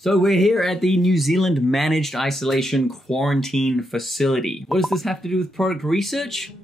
So we're here at the New Zealand Managed Isolation Quarantine Facility. What does this have to do with product research?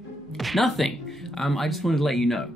Nothing. Um, I just wanted to let you know.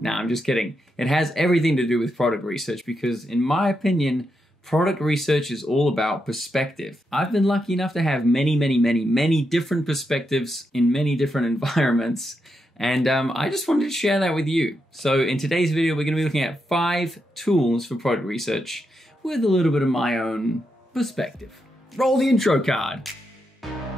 Nah, I'm just kidding. It has everything to do with product research because, in my opinion, product research is all about perspective. I've been lucky enough to have many, many, many, many different perspectives in many different environments. And um, I just wanted to share that with you. So, in today's video, we're going to be looking at five tools for product research with a little bit of my own perspective. Roll the intro card.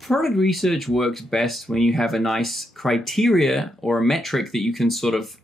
Product research works best when you have a nice criteria or a metric that you can sort of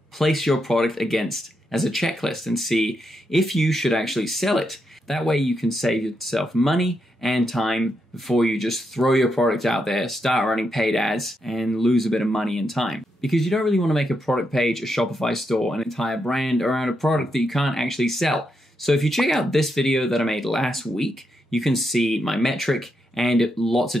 place your product against as a checklist and see if you should actually sell it. That way you can save yourself money and time before you just throw your product out there, start running paid ads, and lose a bit of money and time. Because you don't really want to make a product page, a Shopify store, an entire brand around a product that you can't actually sell. So if you check out this video that I made last week, you can see my metric and lots of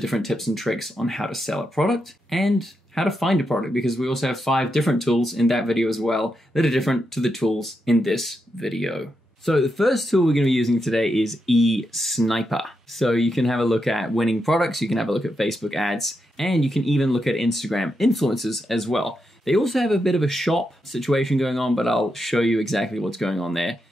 different tips and tricks on how to sell a product and how to find a product because we also have five different tools in that video as well that are different to the tools in this video. So the first tool we're going to be using today is eSniper. So you can have a look at winning products, you can have a look at Facebook ads, and you can even look at Instagram influencers as well. They also have a bit of a shop situation going on, but I'll show you exactly what's going on there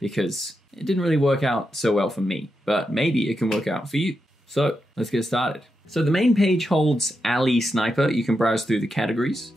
because it didn't really work out so well for me, but maybe it can work out for you. So let's get started. So the main page holds Ali Sniper. You can browse through the categories.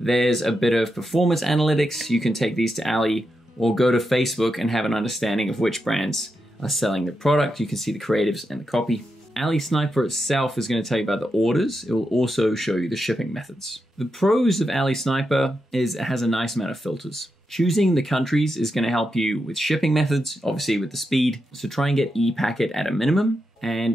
There's a bit of performance analytics. You can take these to Ali or go to Facebook and have an understanding of which brands are selling the product. You can see the creatives and the copy. Ali Sniper itself is going to tell you about the orders. It will also show you the shipping methods. The pros of Ali Sniper is it has a nice amount of filters. Choosing the countries is going to help you with shipping methods, obviously with the speed. So try and get ePacket at a minimum. And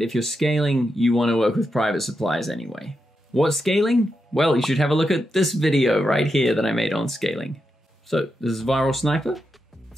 if you're scaling, you want to work with private suppliers anyway. What's scaling? Well, you should have a look at this video right here that I made on scaling. So this is Viral Sniper.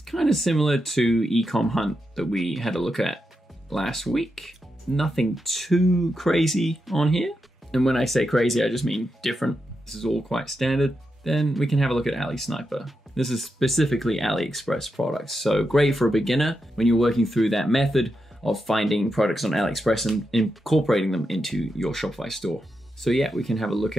Kind of similar to Ecom Hunt that we had a look at last week. Nothing too crazy on here. And when I say crazy, I just mean different. This is all quite standard. Then we can have a look at Ali Sniper. This is specifically AliExpress products. So great for a beginner when you're working through that method of finding products on AliExpress and incorporating them into your Shopify store. So yeah, we can have a look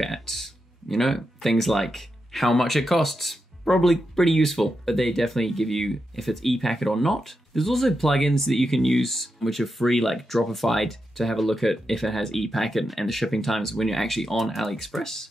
at, you know, things like how much it costs, probably pretty useful, but they definitely give you if it's ePacket or not. There's also plugins that you can use which are free, like Dropified, to have a look at if it has ePacket and the shipping times when you're actually on AliExpress.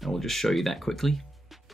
And we'll just show you that quickly.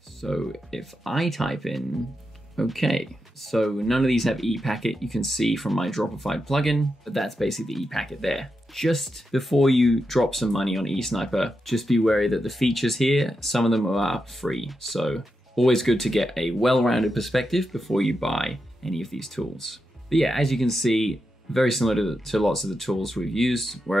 So if I type in, okay, so none of these have ePacket. You can see from my Dropified plugin, but that's basically the ePacket there. Just before you drop some money on eSniper, just be wary that the features here, some of them are free. So Always good to get a well-rounded perspective before you buy any of these tools. But yeah, as you can see, very similar to, to lots of the tools we've used, where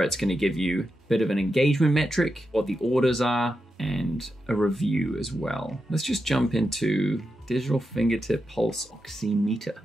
it's going to give you a bit of an engagement metric, what the orders are, and a review as well. Let's just jump into digital fingertip pulse oximeter.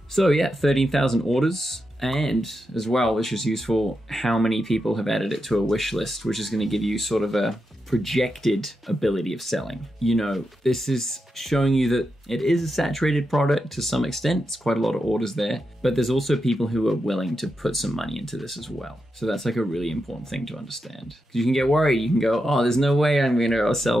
So yeah, 13,000 orders, and as well, which is useful, how many people have added it to a wish list, which is going to give you sort of a projected ability of selling. You know, this is showing you that it is a saturated product to some extent. It's quite a lot of orders there, but there's also people who are willing to put some money into this as well. So that's like a really important thing to understand. Because you can get worried, you can go, oh, there's no way I'm going to sell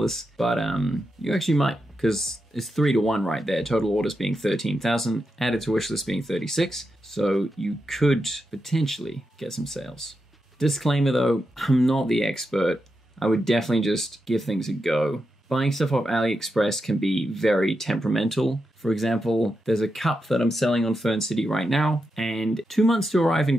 this, but um, you actually might because it's three to one right there. Total orders being 13,000, added to wish list being 36. So you could potentially get some sales. Disclaimer though, I'm not the expert. I would definitely just give things a go. Buying stuff off AliExpress can be very temperamental. For example, there's a cup that I'm selling on Fern City right now, and two months to arrive in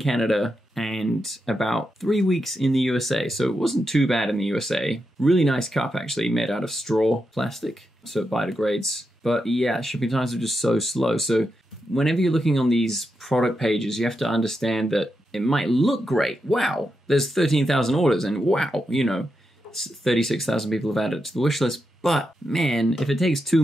Canada, and about three weeks in the USA. So it wasn't too bad in the USA. Really nice cup, actually, made out of straw plastic, so it biodegrades. But yeah, shipping times are just so slow. So whenever you're looking on these product pages, you have to understand that it might look great. Wow, there's 13,000 orders, and wow, you know, 36,000 people have added to the wish list. But man, if it takes two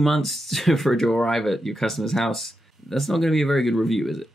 months for it to arrive at your customer's house, that's not going to be a very good review, is it?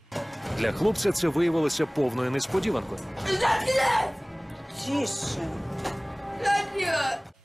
Для хлопця це виявилося повною несподіванкою. Тише.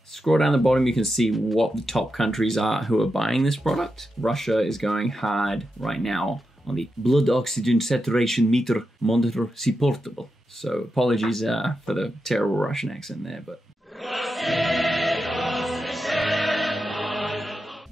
Scroll down the bottom, you can see what the top countries are who are buying this product. Russia is going hard right now on the blood oxygen saturation meter monitor supportable. So apologies uh, for the terrible Russian accent there, but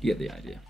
you get the idea.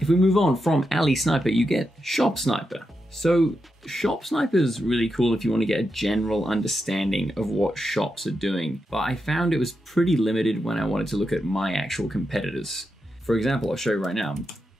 If we move on from Ali Sniper, you get Shop Sniper. So Shop Sniper is really cool if you want to get a general understanding of what shops are doing, but I found it was pretty limited when I wanted to look at my actual competitors. For example, I'll show you right now.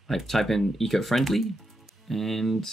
I type in eco-friendly and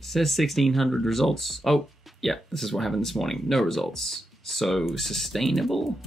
says 1600 results. Oh, yeah, this is what happened this morning. No results. So sustainable,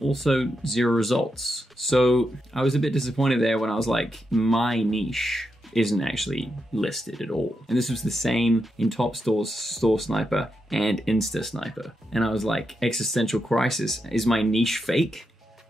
also zero results. So I was a bit disappointed there when I was like, my niche isn't actually listed at all. And this was the same in Top Stores, Store Sniper, and Insta Sniper. And I was like, existential crisis, is my niche fake?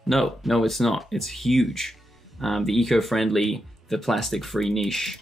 No, no, it's not. It's huge. Um, the eco-friendly, the plastic-free niche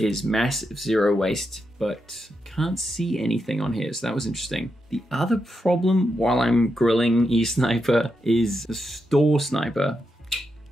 is massive, zero waste, but can't see anything on here, so that was interesting. The other problem while I'm grilling eSniper is the store sniper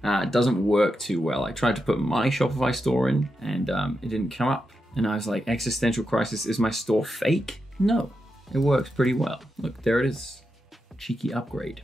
uh, doesn't work too well. I tried to put my Shopify store in and um, it didn't come up. And I was like, existential crisis, is my store fake? No, it works pretty well. Look, there it is. Cheeky upgrade.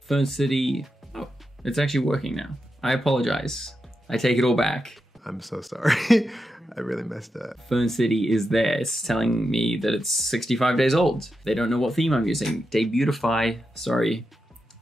Fern City, oh, it's actually working now. I apologize. I take it all back. I'm so sorry. I really messed up. Fern City is there. It's telling me that it's 65 days old. They don't know what theme I'm using. Debutify, sorry.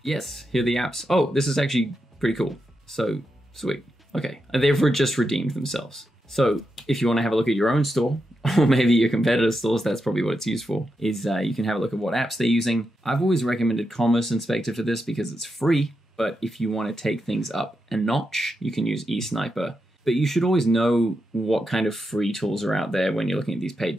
Yes, here are the apps. Oh, this is actually pretty cool. So sweet. Okay, they've just redeemed themselves. So if you want to have a look at your own store, or maybe your competitor stores, that's probably what it's used for, is uh, you can have a look at what apps they're using. I've always recommended Commerce Inspector for this because it's free, but if you want to take things up a notch, you can use eSniper. But you should always know what kind of free tools are out there when you're looking at these paid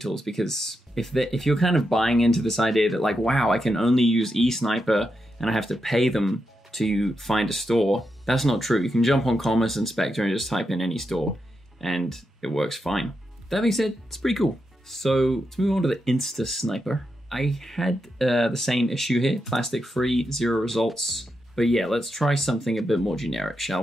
tools because if if you're kind of buying into this idea that like, wow, I can only use eSniper and I have to pay them to find a store, that's not true. You can jump on Commerce Inspector and just type in any store and it works fine. That being said, it's pretty cool. So let's move on to the Insta Sniper. I had uh, the same issue here, plastic free, zero results. But yeah, let's try something a bit more generic, shall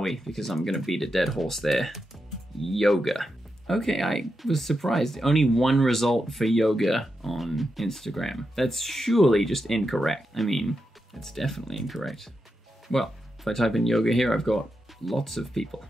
we? Because I'm gonna beat a dead horse there. Yoga. Okay, I was surprised. Only one result for yoga on Instagram. That's surely just incorrect. I mean, it's definitely incorrect. Well, if I type in yoga here, I've got lots of people.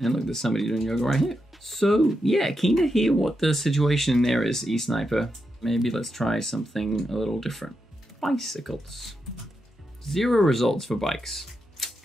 And look, there's somebody doing yoga right here. So yeah, keen to hear what the situation there is, eSniper. Maybe let's try something a little different. Bicycles. Zero results for bikes.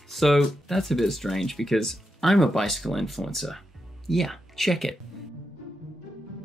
So that's a bit strange because I'm a bicycle influencer. Yeah, check it.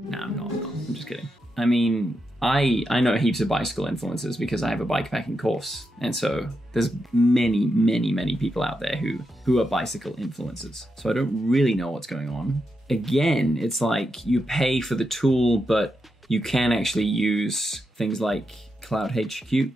Nah, I'm not, I'm not. I'm just kidding. I mean, I I know heaps of bicycle influencers because I have a bikepacking course, and so there's many, many, many people out there who who are bicycle influencers. So I don't really know what's going on. Again, it's like you pay for the tool, but you can actually use things like Clout HQ,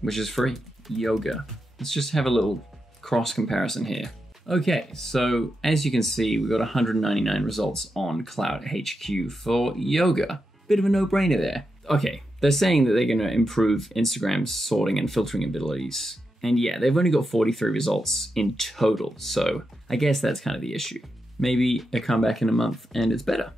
which is free. Yoga. Let's just have a little cross comparison here. Okay, so as you can see, we got 199 results on Clout HQ for yoga. Bit of a no-brainer there. Okay, they're saying that they're going to improve Instagram's sorting and filtering abilities. And yeah, they've only got 43 results in total, so I guess that's kind of the issue. Maybe a comeback in a month and it's better.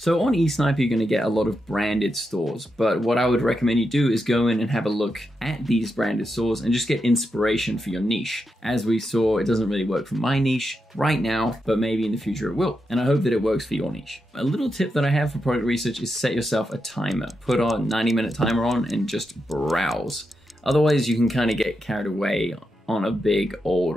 So on eSniper, you're going to get a lot of branded stores, but what I would recommend you do is go in and have a look at these branded stores and just get inspiration for your niche. As we saw, it doesn't really work for my niche right now, but maybe in the future it will. And I hope that it works for your niche. A little tip that I have for product research is set yourself a timer. Put a 90 minute timer on and just browse. Otherwise, you can kind of get carried away on a big old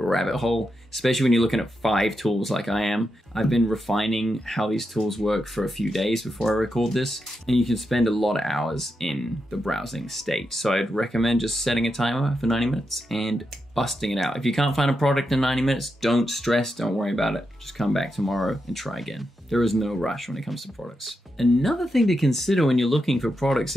rabbit hole, especially when you're looking at five tools like I am. I've been refining how these tools work for a few days before I record this, and you can spend a lot of hours in the browsing state. So I'd recommend just setting a timer for 90 minutes and busting it out. If you can't find a product in 90 minutes, don't stress, don't worry about it. Just come back tomorrow and try again. There is no rush when it comes to products. Another thing to consider when you're looking for products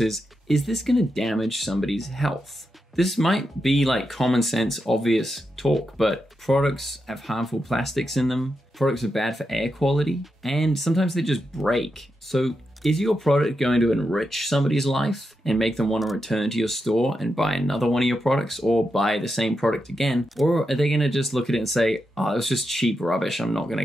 is, is this gonna damage somebody's health? This might be like common sense, obvious talk, but products have harmful plastics in them. Products are bad for air quality, and sometimes they just break. So Is your product going to enrich somebody's life and make them want to return to your store and buy another one of your products or buy the same product again? Or are they going to just look at it and say, ah, oh, that's just cheap rubbish. I'm not going to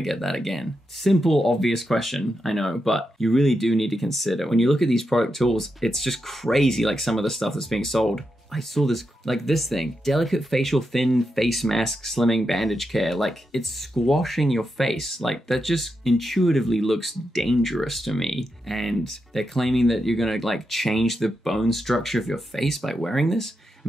get that again? Simple, obvious question, I know, but you really do need to consider. When you look at these product tools, it's just crazy, like some of the stuff that's being sold. I saw this, like this thing, delicate facial thin face mask slimming bandage care. Like it's squashing your face. Like that just intuitively looks dangerous to me. And they're claiming that you're gonna like change the bone structure of your face by wearing this. I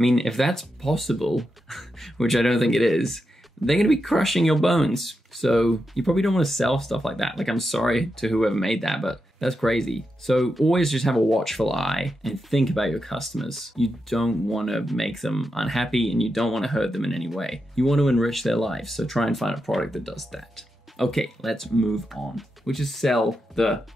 mean, if that's possible, which I don't think it is, they're gonna be crushing your bones. So you probably don't want to sell stuff like that. Like I'm sorry to whoever made that, but that's crazy. So always just have a watchful eye and think about your customers. You don't want to make them unhappy and you don't want to hurt them in any way. You want to enrich their lives. So try and find a product that does that. Okay, let's move on, which is sell the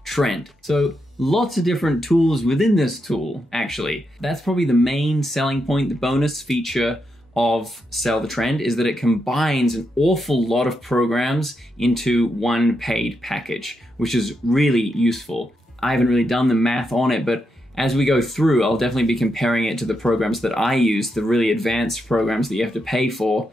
trend. So lots of different tools within this tool, actually. That's probably the main selling point, the bonus feature of Sell the Trend is that it combines an awful lot of programs into one paid package, which is really useful. I haven't really done the math on it, but as we go through, I'll definitely be comparing it to the programs that I use, the really advanced programs that you have to pay for,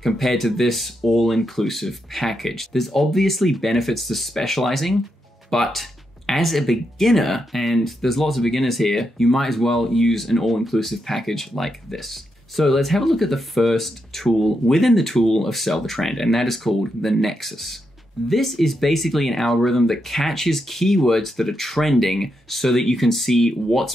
compared to this all inclusive package. There's obviously benefits to specializing, but as a beginner, and there's lots of beginners here, you might as well use an all inclusive package like this. So let's have a look at the first tool within the tool of Sell the Trend, and that is called the Nexus. This is basically an algorithm that catches keywords that are trending so that you can see what's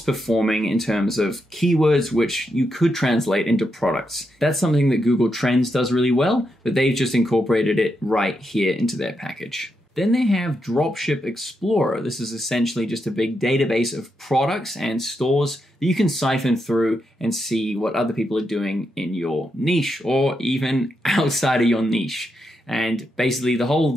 performing in terms of keywords which you could translate into products. That's something that Google Trends does really well, but they've just incorporated it right here into their package. Then they have Dropship Explorer. This is essentially just a big database of products and stores that you can siphon through and see what other people are doing in your niche or even outside of your niche. And basically, the whole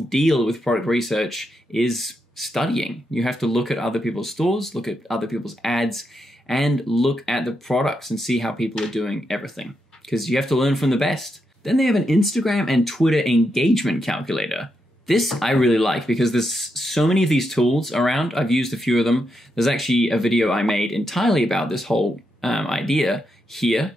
deal with product research is studying. You have to look at other people's stores, look at other people's ads, and look at the products and see how people are doing everything because you have to learn from the best. Then they have an Instagram and Twitter engagement calculator. This I really like because there's so many of these tools around. I've used a few of them. There's actually a video I made entirely about this whole um, idea here.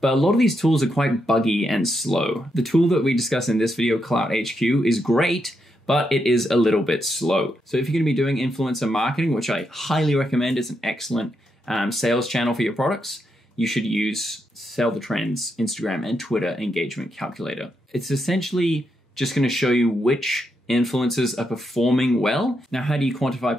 But a lot of these tools are quite buggy and slow. The tool that we discuss in this video, Clout HQ, is great, but it is a little bit slow. So if you're going to be doing influencer marketing, which I highly recommend, it's an excellent um, sales channel for your products, you should use Sell the Trends Instagram and Twitter engagement calculator. It's essentially just going to show you which influencers are performing well. Now, how do you quantify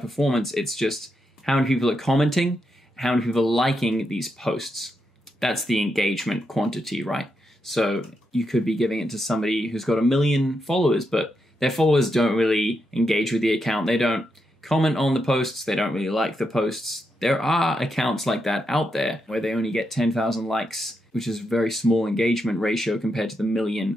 performance? It's just how many people are commenting, how many people are liking these posts. That's the engagement quantity, right? So you could be giving it to somebody who's got a million followers, but their followers don't really engage with the account. They don't comment on the posts, they don't really like the posts. There are accounts like that out there where they only get 10,000 likes, which is a very small engagement ratio compared to the million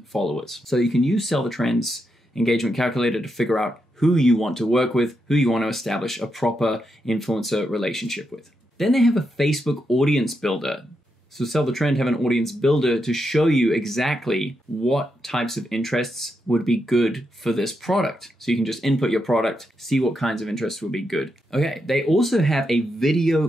followers. So you can use Sell the Trends engagement calculator to figure out who you want to work with, who you want to establish a proper influencer relationship with. Then they have a Facebook audience builder. So Sell the Trend have an audience builder to show you exactly what types of interests would be good for this product. So you can just input your product, see what kinds of interests would be good. Okay, they also have a video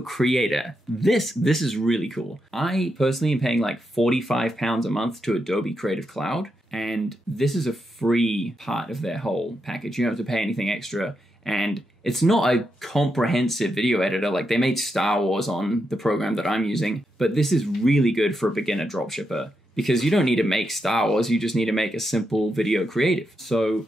creator. This this is really cool. I personally am paying like 45 pounds a month to Adobe Creative Cloud and this is a free part of their whole package. You don't have to pay anything extra. And it's not a comprehensive video editor. Like they made Star Wars on the program that I'm using, but this is really good for a beginner dropshipper because you don't need to make Star Wars, you just need to make a simple video creative. So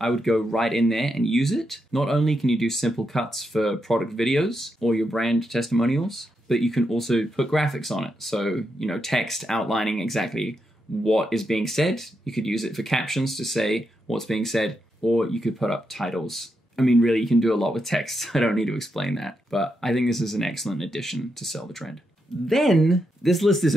I would go right in there and use it. Not only can you do simple cuts for product videos or your brand testimonials, but you can also put graphics on it. So, you know, text outlining exactly what is being said. You could use it for captions to say what's being said, or you could put up titles. I mean, really, you can do a lot with text. I don't need to explain that. But I think this is an excellent addition to Sell the Trend. Then, this list is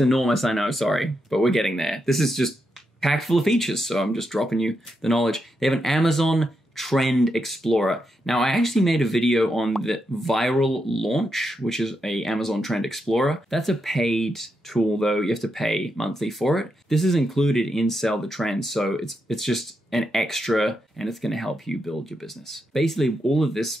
enormous, I know, sorry, but we're getting there. This is just packed full of features, so I'm just dropping you the knowledge. They have an Amazon Trend Explorer. Now, I actually made a video on the Viral Launch, which is a Amazon Trend Explorer. That's a paid tool though. You have to pay monthly for it. This is included in Sell the Trend, so it's it's just an extra and it's going to help you build your business. Basically, all of this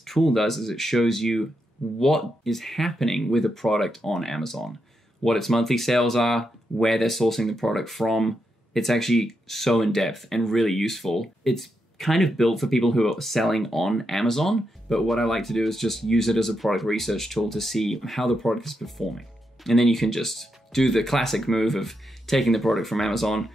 tool does is it shows you what is happening with a product on Amazon, what its monthly sales are, where they're sourcing the product from. It's actually so in depth and really useful. It's kind of built for people who are selling on Amazon, but what I like to do is just use it as a product research tool to see how the product is performing. And then you can just do the classic move of taking the product from Amazon,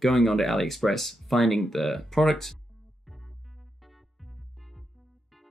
going onto AliExpress, finding the product,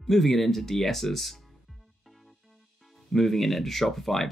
moving it into DSers, moving it into Shopify.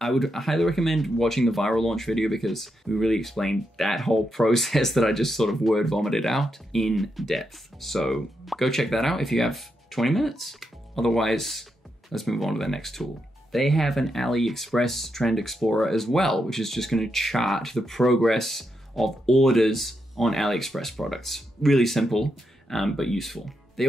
I would highly recommend watching the viral launch video because we really explained that whole process that I just sort of word vomited out in depth. So go check that out if you have 20 minutes. Otherwise, let's move on to the next tool. They have an AliExpress Trend Explorer as well, which is just going to chart the progress of orders on AliExpress products. Really simple, um, but useful. They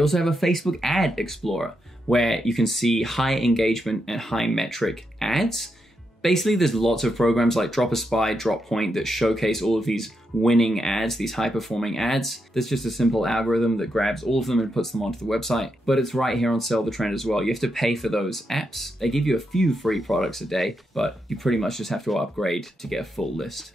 also have a Facebook Ad Explorer where you can see high engagement and high metric ads Basically, there's lots of programs like Dropispy, Drop Point that showcase all of these winning ads, these high performing ads. There's just a simple algorithm that grabs all of them and puts them onto the website. But it's right here on Sell the Trend as well. You have to pay for those apps. They give you a few free products a day, but you pretty much just have to upgrade to get a full list.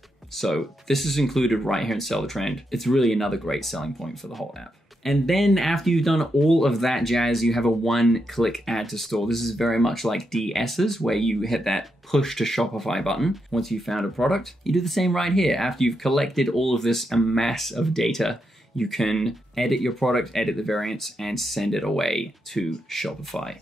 So this is included right here in Sell the Trend. It's really another great selling point for the whole app. And then after you've done all of that jazz, you have a one click add to store. This is very much like DSers where you hit that push to Shopify button once you found a product. You do the same right here. After you've collected all of this mass of data, you can edit your product, edit the variants, and send it away to Shopify.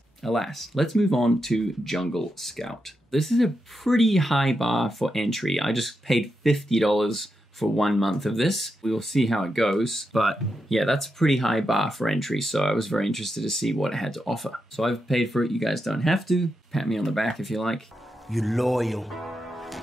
Alas, let's move on to Jungle Scout. This is a pretty high bar for entry. I just paid $50 for one month of this. We will see how it goes. But yeah, that's a pretty high bar for entry. So I was very interested to see what it had to offer. So I've paid for it. You guys don't have to. Pat me on the back if you like. You're loyal.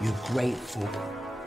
You're grateful.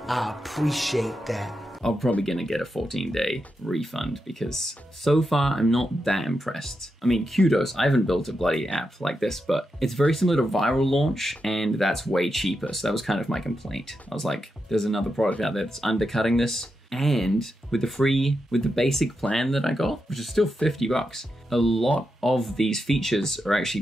I appreciate that. I'm probably gonna get a 14 day refund because so far I'm not that impressed. I mean, kudos, I haven't built a bloody app like this, but it's very similar to Viral Launch and that's way cheaper. So that was kind of my complaint. I was like, there's another product out there that's undercutting this. And with the free, with the basic plan that I got, which is still 50 bucks, a lot of these features are actually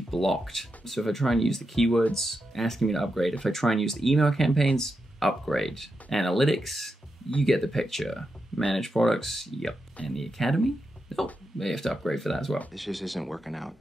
blocked. So if I try and use the keywords, asking me to upgrade. If I try and use the email campaigns, upgrade. Analytics, you get the picture. Manage products, yep. And the academy? Nope, they have to upgrade for that as well. This just isn't working out.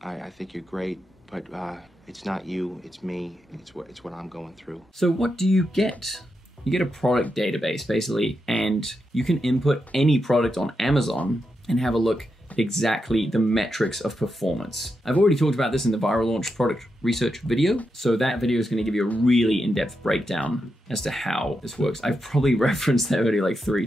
I, I think you're great, but uh, it's not you, it's me. It's what it's what I'm going through. So what do you get? You get a product database basically, and you can input any product on Amazon and have a look exactly the metrics of performance. I've already talked about this in the viral launch product research video, so that video is going to give you a really in-depth breakdown as to how this works. I've probably referenced that video like three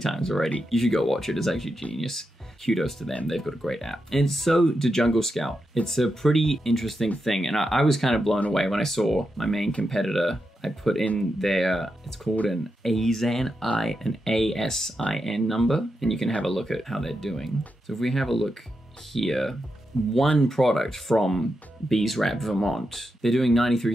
times already. You should go watch it, it's actually genius kudos to them. They've got a great app. And so to Jungle Scout. It's a pretty interesting thing. And I, I, was kind of blown away when I saw my main competitor. I put in their, it's called an ASIN, I, an ASIN number, and you can have a look at how they're doing. So if we have a look here, one product from Bee's Wrap Vermont. They're doing 93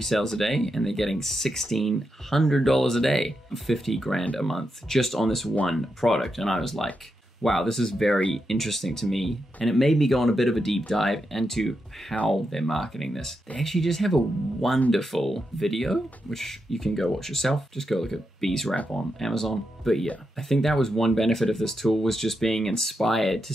sales a day and they're getting $1,600 a day, 50 grand a month just on this one product. And I was like, wow, this is very interesting to me. And it made me go on a bit of a deep dive into how they're marketing this. They actually just have a wonderful video, which you can go watch yourself. Just go look at Bee's Wrap on Amazon. But yeah, I think that was one benefit of this tool was just being inspired to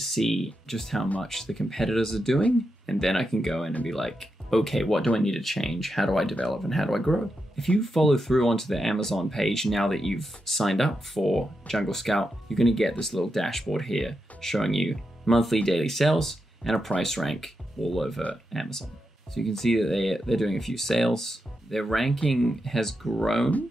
see just how much the competitors are doing. And then I can go in and be like, okay, what do I need to change? How do I develop and how do I grow? If you follow through onto the Amazon page now that you've signed up for Jungle Scout, you're going to get this little dashboard here showing you monthly daily sales and a price rank all over Amazon. So you can see that they, they're doing a few sales. Their ranking has grown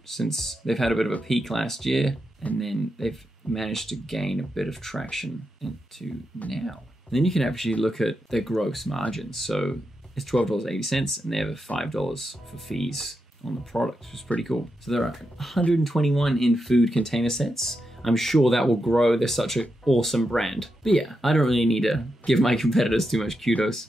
since they've had a bit of a peak last year, and then they've managed to gain a bit of traction into now. And then you can actually look at their gross margins. So is $12.80 and they have a $5 for fees on the product, which is pretty cool. So there are 121 in food container sets. I'm sure that will grow. They're such an awesome brand. But yeah, I don't really need to give my competitors too much kudos.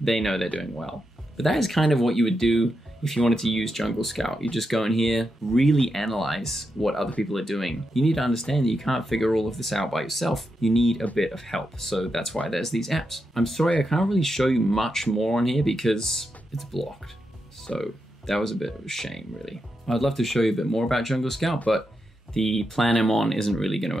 They know they're doing well. But that is kind of what you would do if you wanted to use Jungle Scout, you just go in here, really analyze what other people are doing. You need to understand that you can't figure all of this out by yourself. You need a bit of help. So that's why there's these apps. I'm sorry, I can't really show you much more on here because it's blocked. So that was a bit of a shame, really. I'd love to show you a bit more about Jungle Scout, but the plan I'm on isn't really going to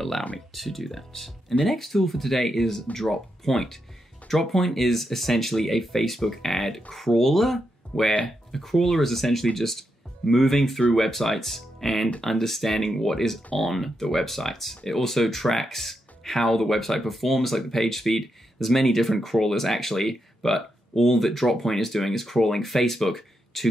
allow me to do that. And the next tool for today is Drop Point. Drop Point is essentially a Facebook ad crawler where a crawler is essentially just moving through websites and understanding what is on the websites. It also tracks how the website performs, like the page speed. There's many different crawlers actually, but all that Droppoint is doing is crawling Facebook to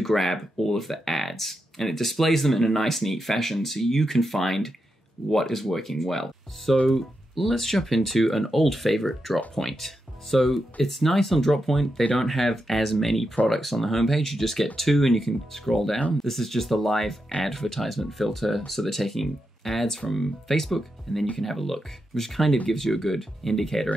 grab all of the ads. And it displays them in a nice, neat fashion so you can find what is working well. So let's jump into an old favorite Droppoint. So it's nice on Droppoint. They don't have as many products on the homepage. You just get two and you can scroll down. This is just the live advertisement filter. So they're taking ads from Facebook and then you can have a look, which kind of gives you a good indicator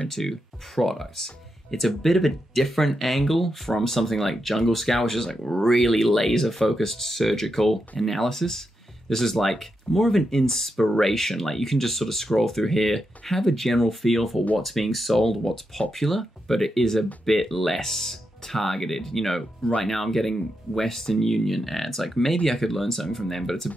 into products. It's a bit of a different angle from something like Jungle Scout, which is like really laser focused surgical analysis. This is like more of an inspiration. Like you can just sort of scroll through here, have a general feel for what's being sold, what's popular, but it is a bit less targeted. You know, right now I'm getting Western Union ads. Like maybe I could learn something from them, but it's a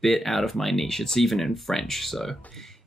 bit out of my niche. It's even in French, so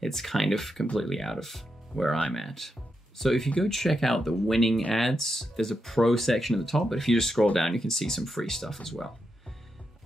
it's kind of completely out of where I'm at. So if you go check out the winning ads, there's a pro section at the top, but if you just scroll down, you can see some free stuff as well.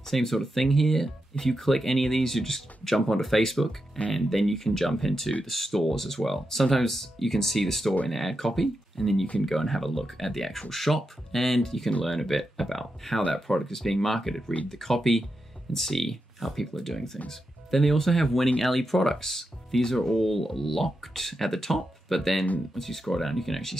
Same sort of thing here. If you click any of these, you just jump onto Facebook and then you can jump into the stores as well. Sometimes you can see the store in the ad copy and then you can go and have a look at the actual shop and you can learn a bit about how that product is being marketed, read the copy and see how people are doing things. Then they also have Winning Ali products. These are all locked at the top, but then once you scroll down, you can actually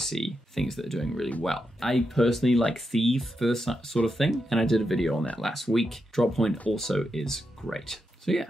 see things that are doing really well. I personally like Thieve for this sort of thing, and I did a video on that last week. Droppoint also is great. So yeah.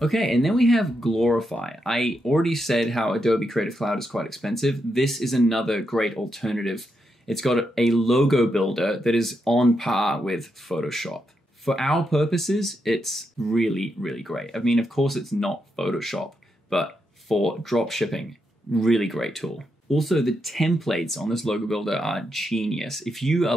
Okay, and then we have Glorify. I already said how Adobe Creative Cloud is quite expensive. This is another great alternative. It's got a logo builder that is on par with Photoshop for our purposes, it's really, really great. I mean, of course, it's not Photoshop, but for drop shipping, really great tool. Also, the templates on this logo builder are genius. If you are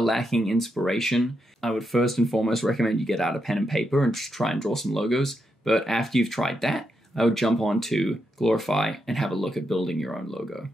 lacking inspiration, I would first and foremost recommend you get out a pen and paper and try and draw some logos. But after you've tried that, I would jump on to Glorify and have a look at building your own logo.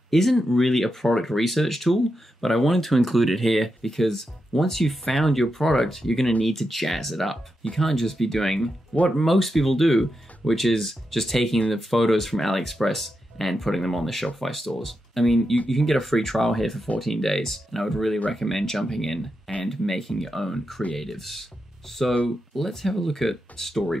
Isn't really a product research tool, but I wanted to include it here because once you've found your product, you're going to need to jazz it up. You can't just be doing what most people do, which is just taking the photos from AliExpress and putting them on the Shopify stores. I mean, you, you can get a free trial here for 14 days, and I would really recommend jumping in and making your own creatives. So let's have a look at story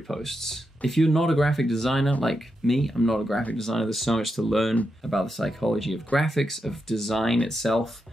posts. If you're not a graphic designer like me, I'm not a graphic designer, there's so much to learn about the psychology of graphics, of design itself,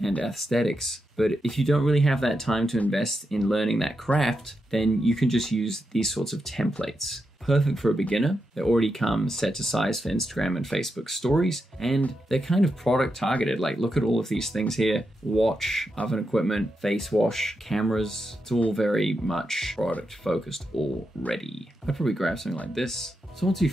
and aesthetics. But if you don't really have that time to invest in learning that craft, then you can just use these sorts of templates perfect for a beginner. They already come set to size for Instagram and Facebook stories, and they're kind of product targeted. Like, look at all of these things here watch, oven equipment, face wash, cameras. It's all very much product focused already. I'd probably grab something like this. So once you've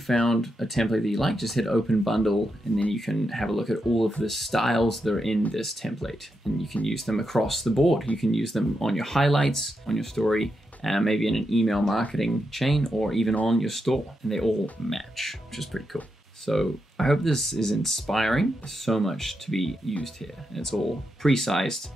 found a template that you like, just hit open bundle and then you can have a look at all of the styles that are in this template and you can use them across the board. You can use them on your highlights, on your story, uh, maybe in an email marketing chain or even on your store, and they all match, which is pretty cool. So I hope this is inspiring. There's so much to be used here, and it's all pre-sized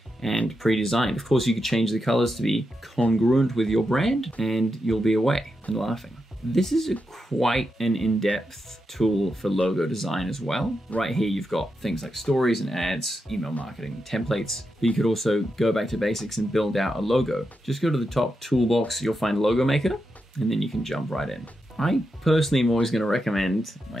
and pre-designed. Of course, you could change the colors to be congruent with your brand, and you'll be away and laughing. This is a quite an in-depth tool for logo design as well. Right here, you've got things like stories and ads, email marketing, templates, but you could also go back to basics and build out a logo. Just go to the top toolbox, you'll find Logo Maker, and then you can jump right in. I personally am always gonna recommend my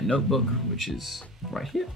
notebook, which is right here.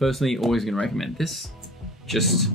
Personally, always gonna recommend this. Just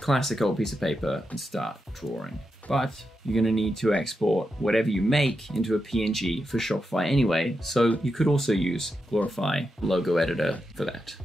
classic old piece of paper and start drawing but you're going to need to export whatever you make into a PNG for Shopify anyway, so you could also use Glorify Logo Editor for that.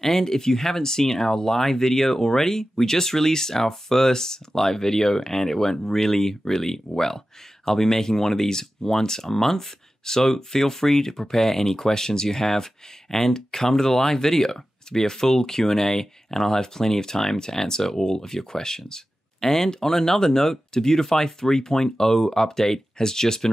And if you haven't seen our live video already, we just released our first live video and it went really, really well. I'll be making one of these once a month, so feel free to prepare any questions you have and come to the live video to be a full Q&A and I'll have plenty of time to answer all of your questions. And on another note, the Debutify 3.0 update has just been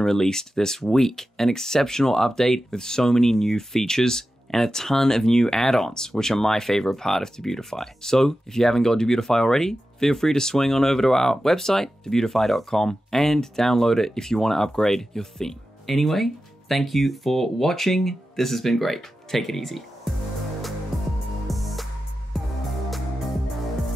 released this week. An exceptional update with so many new features and a ton of new add-ons, which are my favorite part of Debutify. So if you haven't got Debutify already, feel free to swing on over to our website, debutify.com, and download it if you want to upgrade your theme. Anyway, thank you for watching. This has been great. Take it easy.